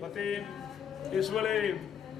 ਫਤਿਹ ਇਸ ਵੇਲੇ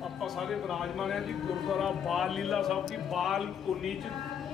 ਆਪਾਂ ਸਾਰੇ ਵਿਰਾਜਮਾਨ ਹਾਂ ਜੀ, ਗੁਰਦੁਆਰਾ ਬਾਲ ਲੀਲਾ ਸਾਹਿਬ ਦੀ ਬਾਲ ਕੋਨੀ ਚ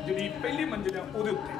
ਜਿਹੜੀ ਪਹਿਲੀ ਮੰਜ਼ਿਲ ਆ ਉਹਦੇ ਉੱਤੇ।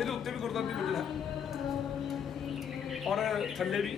ਇਹਦੇ ਉੱਤੇ ਵੀ ਗੁਰਦੁਆਰਾ ਦੀ ਮੰਜ਼ਿਲ ਹੈ। ਔਰ ਥੱਲੇ ਵੀ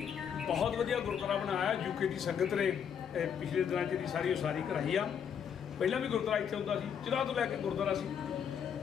ਬਹੁਤ ਵਧੀਆ ਗੁਰਦੁਆਰਾ ਬਣਾਇਆ ਯੂਕੇ ਦੀ ਸੰਗਤ ਨੇ ਪਿਛਲੇ ਦਿਨਾਂ 'ਚ ਦੀ ਸਾਰੀ ਉਸਾਰੀ ਕਰਾਈ ਆ। ਪਹਿਲਾਂ ਵੀ ਗੁਰਦੁਆਰਾ ਇੱਥੇ ਹੁੰਦਾ ਸੀ ਚਿਰਾਂ ਤੋਂ ਲੈ ਕੇ ਗੁਰਦੁਆਰਾ ਸੀ।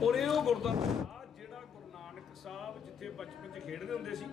ਔਰ ਇਹ ਉਹ ਗੁਰਦੁਆਰਾ ਜਿਹੜਾ ਗੁਰੂ ਨਾਨਕ ਸਾਹਿਬ ਜਿੱਥੇ ਬਚਪਨ 'ਚ ਖੇਡਦੇ ਹੁੰਦੇ ਸੀ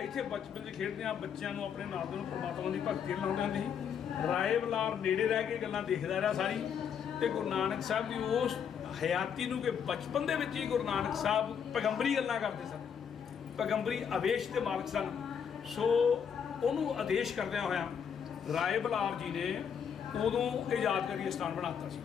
ਇੱਥੇ ਬਚਪਨ 'ਚ ਖੇਡਦੇ ਆ ਬੱਚਿਆਂ ਨੂੰ ਆਪਣੇ ਨਾਲ ਦੇ ਨੂੰ ਪ੍ਰਮਾਤਮਾ ਦੀ ਭਗਤੀ ਨਾਲ ਲਾਉਂਦੇ ਹੁੰਦੇ ਸੀ ਰਾਏ ਬਲਾਰ ਨੇੜੇ ਰਹਿ ਕੇ ਗੱਲਾਂ ਦੇਖਦਾ ਰਿਹਾ ਸਾਰੀ। ਤੇ ਗੁਰੂ ਨਾਨਕ ਸਾਹਿਬ ਦੀ ਉਸ ਹਯਾਤੀ ਨੂੰ ਕਿ ਬਚਪਨ ਦੇ ਵਿੱਚ ਹੀ ਗੁਰੂ ਨਾਨਕ ਸਾਹਿਬ ਪੈਗੰਬਰੀ ਗੱਲਾਂ ਕਰਦੇ ਸਨ। ਪੈਗੰਬਰੀ ਆਵੇਸ਼ ਦੇ ਮਾਲਕ ਸਨ। ਸੋ ਉਹਨੂੰ ਆਦੇਸ਼ ਕਰਦਿਆਂ ਹੋਇਆ ਰਾਏ ਬਲਾਰ ਜੀ ਨੇ ਉਦੋਂ ਇਹ ਯਾਦਗਾਰੀ ਸਥਾਨ ਬਣਾਤਾ ਸੀ।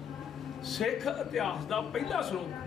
ਸਿੱਖ ਇਤਿਹਾਸ ਦਾ ਪਹਿਲਾ ਸਰੋਤ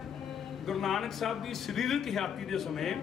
ਗੁਰੂ ਨਾਨਕ ਸਾਹਿਬ ਦੀ ਸਰੀਰਕ ਹਿਆਤੀ ਦੇ ਸਮੇਂ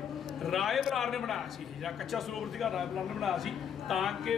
ਰਾਏ ਬਰਾੜ ਨੇ ਬਣਾਇਆ ਸੀ ਜਾਂ ਕੱਚਾ ਸਰੋਵਰ ਸੀਗਾ, ਰਾਏ ਬਰਾੜ ਨੇ ਬਣਾਇਆ ਸੀ, ਤਾਂ ਕਿ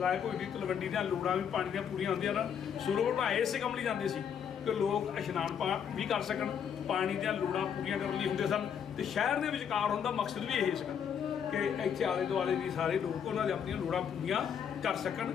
ਰਾਏ ਭੋਇ ਦੀ ਤਲਵੰਡੀ ਦੀਆਂ ਲੋੜਾਂ ਵੀ, ਪਾਣੀ ਦੀਆਂ ਪੂਰੀਆਂ ਹੁੰਦੀਆਂ ਨਾ, ਸਰੋਵਰ ਬਣਾਏ ਇਸੇ ਕੰਮ ਲਈ ਜਾਂਦੇ ਸੀ, ਕਿ ਲੋਕ ਇਸ਼ਨਾਨ ਪਾ, ਵੀ ਕਰ ਸਕਣ, ਪਾਣੀ ਦੀਆਂ ਲੋੜਾਂ ਪੂਰੀਆਂ ਕਰਨ ਲਈ ਹੁੰਦੇ ਸਨ, ਤੇ ਸ਼ਹਿਰ ਦੇ ਵਿਚਕਾਰ ਹੋਣ ਦਾ ਮਕਸਦ ਵੀ ਇਹ ਸੀਗਾ, ਕਿ ਇੱਥੇ ਆਲੇ ਦੁਆਲੇ ਦੀ ਸਾਰੇ ਲੋਕ ਉਹਨਾਂ ਦੇ ਆਪਣੀਆਂ ਲੋੜਾਂ ਪੂਰੀਆਂ ਕਰ ਸਕਣ,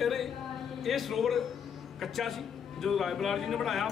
ਇਹਦੇ, ਇਹ ਸਰੋਵਰ ਕੱਚਾ ਸੀ ਜਦੋਂ ਰਾਏ ਬਰਾੜ ਜੀ ਨੇ ਬਣਾਇਆ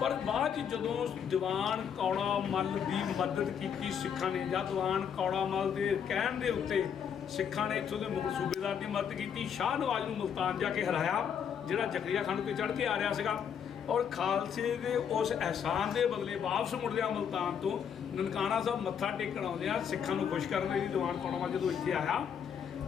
ਪਰ ਬਾਅਦ ਚ ਜਦੋਂ ਦੀਵਾਨ ਕੌੜਾ ਮੱਲ ਦੀ ਮਦਦ ਕੀਤੀ ਸਿੱਖਾਂ ਨੇ, ਜਾਂ ਦੀਵਾਨ ਕੌੜਾ ਮੱਲ ਦੇ ਕਹਿਣ ਦੇ ਉੱਤੇ ਸਿੱਖਾਂ ਨੇ ਇੱਥੋਂ ਦੇ ਮੁਗਲ ਸੂਬੇਦਾਰ ਦੀ ਮਦਦ ਕੀਤੀ, ਸ਼ਾਹ ਨਵਾਜ਼ ਨੂੰ ਮੁਲਤਾਨ ਜਾ ਕੇ ਹਰਾਇਆ, ਜਿਹੜਾ ਜ਼ਕਰੀਆ ਖਾਨ ਉੱਤੇ ਚੜ੍ਹ ਕੇ ਆ ਰਿਹਾ ਸੀਗਾ। ਔਰ ਖਾਲਸੇ ਦੇ ਉਸ ਅਹਿਸਾਨ ਦੇ ਬਦਲੇ ਵਾਪਸ ਮੁੜਦਿਆਂ ਮੁਲਤਾਨ ਤੋਂ। ਨਨਕਾਣਾ ਸਾਹਿਬ ਮੱਥਾ ਟੇਕਣ ਆਉਂਦੇ ਆ, ਸਿੱਖਾਂ ਨੂੰ ਖੁਸ਼ ਕਰਨ ਲਈ ਦੀਵਾਨ ਕੌੜਾ ਮੱਲ ਜਦੋਂ ਇੱਥੇ ਆਇਆ,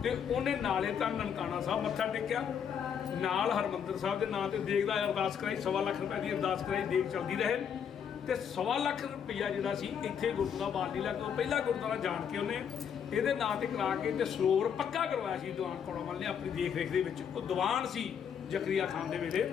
ਤੇ ਉਹਨੇ ਨਾਲੇ ਤਾਂ ਨਨਕਾਣਾ ਸਾਹਿਬ ਮੱਥਾ ਟੇਕਿਆ। ਨਾਲ ਹਰਮੰਦਰ ਸਾਹਿਬ ਦੇ ਨਾਂ ਤੇ ਦੇਗ ਦਾ ਅਰਦਾਸ ਕਰਾਈ, ਸਵਾ ਲੱਖ ਰੁਪਏ ਦੀ ਅਰਦਾਸ ਕਰਾਈ, ਦੇਗ ਚੱਲਦੀ ਰਹੇ। ਤੇ ਸਵਾ ਲੱਖ ਰੁਪਈਆ ਜਿਹੜਾ ਸੀ, ਇੱਥੇ ਗੁਰਦੁਆਰਾ ਬਾਲੀ ਲਾ ਕੇ ਉਹ ਪਹਿਲਾ ਗੁਰਦੁਆਰਾ ਜਾਣ ਕੇ ਉਹਨੇ ਇਹਦੇ ਨਾਂ ਤੇ ਕਰਾ ਕੇ ਤੇ ਸਰੋਵਰ ਪੱਕਾ ਕਰਵਾਇਆ ਸੀ, ਦੀਵਾਨ ਕੌੜਾਮਲ ਨੇ ਆਪਣੀ ਦੇਖ ਰੇਖ ਦੇ ਵਿੱਚ। ਉਹ ਦੀਵਾਨ ਸੀ ਜ਼ਕਰੀਆ ਖਾਨ ਦੇ ਵੇਲੇ।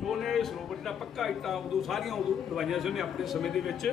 ਸੋ ਉਹਨੇ ਸਰੋਵਰ ਜਿਹੜਾ ਪੱਕਾ ਇੱਟਾਂ ਉਦੋਂ, ਸਾਰੀਆਂ ਉਦੋਂ ਦਵਾਈਆਂ ਸੀ ਉਹਨੇ ਆਪਣੇ ਸਮੇਂ ਦੇ ਵਿੱਚ।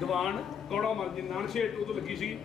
ਦੀਵਾਨ ਕੌੜਾਮਲ ਦੀ ਨਾਨਸ਼ੇਟ ਉਦੋਂ ਲੱਗੀ ਸੀ।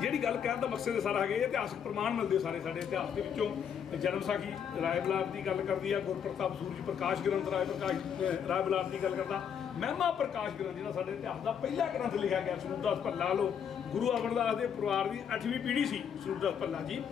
ਜਿਹੜੀ ਗੱਲ ਕਹਿਣ ਦਾ ਮਕਸਦ ਸਾਰਾ ਹੈਗਾ, ਇਹ ਇਤਿਹਾਸਕ ਪ੍ਰਮਾਣ ਮਿਲਦੇ ਸਾਰੇ ਸਾਡੇ ਇਤਿਹਾਸ ਦੇ ਵਿੱਚੋਂ। ਜਨਮ ਸਾਖੀ ਰਾਏ ਬਲਾਰ ਦੀ ਗੱਲ ਕਰਦੀ ਆ, ਗੁਰਪ੍ਰਤਾਪ ਸੂਰਜ ਪ੍ਰਕਾਸ਼ ਗ੍ਰੰਥ ਰਾਏ ਪ੍ਰਕਾਸ਼ ਰਾਏ ਬਲਾਰ ਦੀ ਗੱਲ ਕਰਦਾ। ਮਹਿਮਾ ਪ੍ਰਕਾਸ਼ ਗ੍ਰੰਥ, ਜਿਹੜਾ ਸਾਡੇ ਇਤਿਹਾਸ ਦਾ ਪਹਿਲਾ ਗ੍ਰੰਥ ਲਿਖਿਆ ਗਿਆ ਸਰੂਪਦਾਸ ਭੱਲਾ ਲੋ ਗੁਰੂ ਅਮਰਦਾਸ ਦੇ ਪਰਿਵਾਰ ਦੀ 8ਵੀਂ ਪੀੜ੍ਹੀ ਸੀ ਸਰੂਪਦਾਸ ਭੱਲਾ ਜੀ।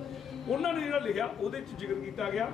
ਉਹਨਾਂ ਨੇ ਜਿਹੜਾ ਲਿਖਿਆ, ਉਹਦੇ ਚ ਜ਼ਿਕਰ ਕੀਤਾ ਗਿਆ।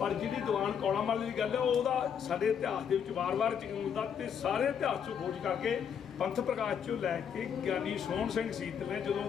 ਪਰ ਜਿਹੜੀ ਦੀਵਾਨ ਕੌੜਾ ਮੱਲ ਦੀ ਗੱਲ ਹੈ ਉਹਦਾ ਸਾਡੇ ਇਤਿਹਾਸ ਦੇ ਵਿੱਚ ਵਾਰ-ਵਾਰ ਜ਼ਿਕਰ ਹੁੰਦਾ ਤੇ ਸਾਰੇ ਇਤਿਹਾਸ ਚੋਂ ਖੋਜ ਕਰਕੇ ਪੰਥ ਪ੍ਰਕਾਸ਼ ਚੋਂ ਲੈ ਕੇ ਗਿਆਨੀ ਸੋਹਣ ਸਿੰਘ ਸੀਤਲ ਨੇ ਜਦੋਂ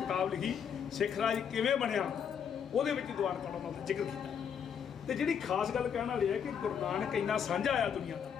ਕਿਤਾਬ ਲਿਖੀ, ਸਿੱਖ ਰਾਜ ਕਿਵੇਂ ਬਣਿਆ, ਉਹਦੇ ਵਿੱਚ ਦੀਵਾਨ ਕੌੜਾ ਮੱਲ ਦਾ ਜ਼ਿਕਰ ਕੀਤਾ। ਤੇ ਜਿਹੜੀ ਖਾਸ ਗੱਲ ਕਹਿਣ ਵਾਲੀ ਹੈ ਕਿ ਗੁਰੂ ਨਾਨਕ ਇੰਨਾ ਸਾਂਝਾ ਆਇਆ ਦੁਨੀਆ ਦਾ।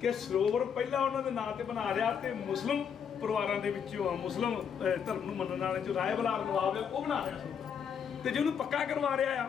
ਕਿ ਸਰੋਵਰ ਪਹਿਲਾਂ ਉਹਨਾਂ ਦੇ ਨਾਂ ਤੇ ਬਣਾ ਰਿਹਾ ਤੇ ਮੁਸਲਮ ਪਰਿਵਾਰਾਂ ਦੇ ਵਿੱਚੋਂ ਮੁਸਲਮ ਧਰਮ ਨੂੰ ਮੰਨਣ ਵਾਲੇ ਜੋ ਰਾਏ ਬਲਾਰ ਨਵਾਬ ਹੈ ਉਹ ਬਣਾ ਰਿਹਾ ਸਰੋਵਰ। ਤੇ ਜਿਹਨੂੰ ਪੱਕਾ ਕਰਵਾ ਰਿਹਾ ਆ,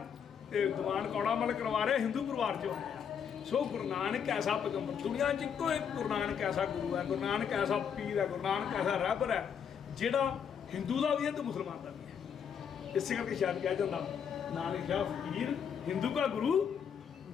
ਤੇ ਦੀਵਾਨ ਕੌੜਾਮਲ ਕਰਵਾ ਰਿਹਾ, ਹਿੰਦੂ ਪਰਿਵਾਰ ਚੋਂ ਆਇਆ। ਸੋ ਗੁਰੂ ਨਾਨਕ ਐਸਾ ਪੈਗੰਬਰ, ਦੁਨੀਆ 'ਚ ਇੱਕੋ ਇੱਕ ਗੁਰੂ ਨਾਨਕ ਐਸਾ ਗੁਰੂ ਹੈ, ਗੁਰੂ ਨਾਨਕ ਐਸਾ ਪੀਰ ਹੈ, ਗੁਰੂ ਨਾਨਕ ਐਸਾ ਰਹਿਬਰ ਹੈ, ਜਿਹੜਾ ਹਿੰਦੂ ਦਾ ਵੀ ਹੈ ਤੇ ਮੁਸਲਮਾਨ ਦਾ ਵੀ ਹੈ। ਇਸੇ ਕਰਕੇ ਸ਼ਾਇਦ ਕਿਹਾ ਜਾਂਦਾ, ਨਾਨਕ ਸ਼ਾਹ ਫਕੀਰ, ਹਿੰਦੂ ਦਾ ਗੁਰੂ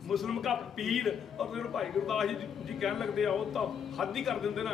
ਮੁਸਲਮ ਦਾ ਪੀਰ ਔਰ ਫਿਰ ਭਾਈ ਗੁਰਦਾਸ ਜੀ ਜੀ ਕਹਿਣ ਲੱਗਦੇ ਆ, ਉਹ ਤਾਂ ਹੱਦ ਹੀ ਕਰ ਦਿੰਦੇ ਨਾ।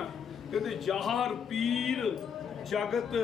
ਕਹਿੰਦੇ ਯਾਹਰ ਪੀਰ, ਜਗਤ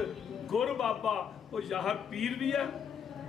ਗੁਰ ਬਾਬਾ। ਉਹ ਯਾਹਰ ਪੀਰ ਵੀ ਹੈ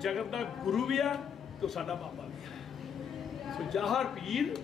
ਜਗਤ ਦਾ ਗੁਰੂ ਵੀ ਹੈ ਤੇ ਸਾਡਾ ਬਾਬਾ ਵੀ ਹੈ ਸੋ ਯਾਹਰ ਪੀਰ,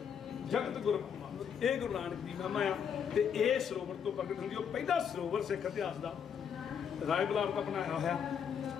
ਜਗਤ ਗੁਰ ਬਾਬਾ। ਇਹ ਗੁਰੂ ਨਾਨਕ ਦੀ ਮਹਿਮਾ ਆ, ਤੇ ਇਹ ਸਰੋਵਰ ਤੋਂ ਪ੍ਰਗਟ ਹੁੰਦੀ ਉਹ ਪਹਿਲਾ ਸਰੋਵਰ ਸਿੱਖ ਇਤਿਹਾਸ ਦਾ ਰਾਏ ਬਲਾਰ ਦਾ ਬਣਾਇਆ ਹੋਇਆ।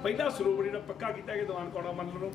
ਪਹਿਲਾ ਸਰੋਵਰ ਜਿਹੜਾ ਪੱਕਾ ਕੀਤਾ ਕਿ ਦੀਵਾਨ ਕੌੜਾ ਮੰਨ ਨੂੰ।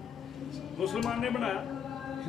ਮੁਸਲਮਾਨ ਨੇ ਬਣਾਇਆ।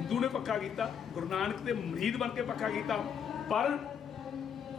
ਹਿੰਦੂ ਨੇ ਪੱਕਾ ਕੀਤਾ ਗੁਰੂ ਨਾਨਕ ਦੇ ਮਰੀਦ ਬਣ ਕੇ ਪੱਕਾ ਕੀਤਾ ਪਰ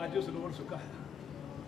ਅੱਜ ਉਹ ਸਰੋਵਰ ਸੁੱਕਾ ਹੈ।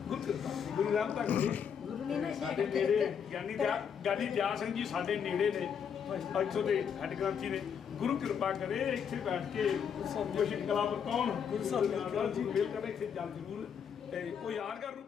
ਗੁਰੂ ਕਿਰਪਾ ਗੁਰੂ ਰਾਮਦਾਸ ਜੀ ਗੁਰੂ ਨੇ ਨਾ ਸਾਡੇ ਨੇੜੇ ਗਿਆਨੀ ਦਿਆ ਗਿਆਨੀ ਦਿਆ ਸਿੰਘ ਜੀ ਸਾਡੇ ਨੇੜੇ ਨੇ ਇੱਥੋਂ ਦੇ ਹੈੱਡ ਗ੍ਰੰਥੀ ਨੇ। ਗੁਰੂ ਕਿਰਪਾ ਕਰੇ ਇੱਥੇ ਬੈਠ ਕੇ ਕੁਝ ਕਲਾ ਕੌਣ? ਗੁਰੂ ਸਾਹਿਬ ਜੀ ਵੇਲ ਕਰੇ ਇੱਥੇ ਜਲ ਜ਼ਰੂਰ ਤੇ ਉਹ ਯਾਦਗਾਰ ਨੂੰ